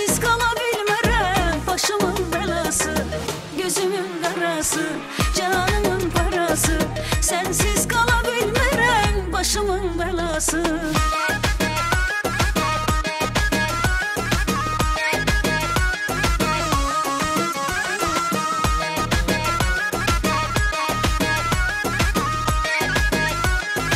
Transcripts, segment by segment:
Sensiz kalabilmerem başımın belası Gözümün karası canımın parası. Sensiz kalabilmerem başımın belası.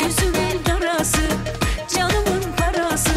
Gözümün darası, canımın parası.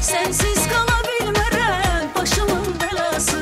Sensiz kalabilmerem, başımın belası.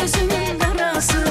Gözümün darası,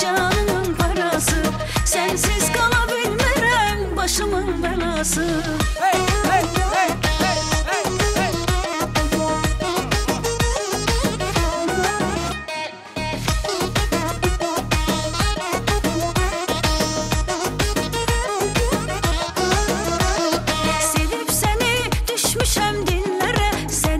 canımın parası. Sensiz kalabilmerem, başımın belası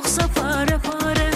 yoksa pare pare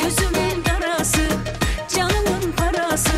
Gözümün darası, canımın parası.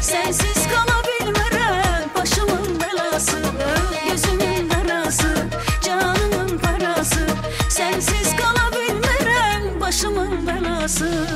Sensiz kalabilmerem, başımın belası. Gözümün darası, canımın parası. Sensiz kalabilmerem, başımın belası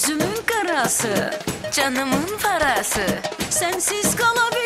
Gözümün karası, canımın parası. Sensiz kalabilmerem